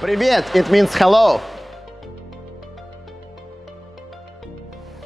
Привет, it means hello.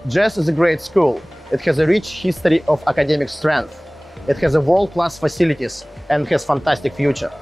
GESS is a great school. It has a rich history of academic strength. It has a world-class facilities and has fantastic future.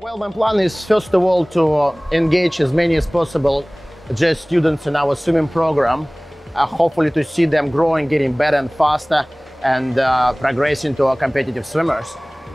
Well, my plan is first of all to engage as many as possible GESS students in our swimming program. Uh, hopefully to see them growing, getting better and faster and uh, progressing to our competitive swimmers.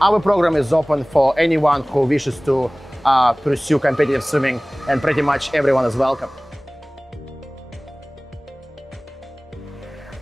Our program is open for anyone who wishes to uh, pursue competitive swimming, and pretty much everyone is welcome.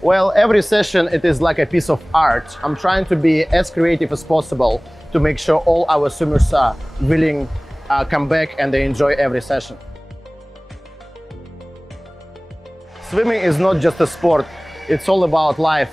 Well, every session it is like a piece of art. I'm trying to be as creative as possible to make sure all our swimmers are willing uh, come back and they enjoy every session. Swimming is not just a sport, it's all about life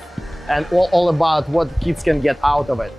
and all, all about what kids can get out of it.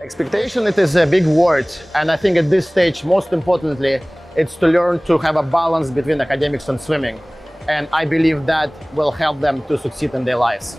Expectation it is a big word and I think at this stage most importantly it's to learn to have a balance between academics and swimming and I believe that will help them to succeed in their lives.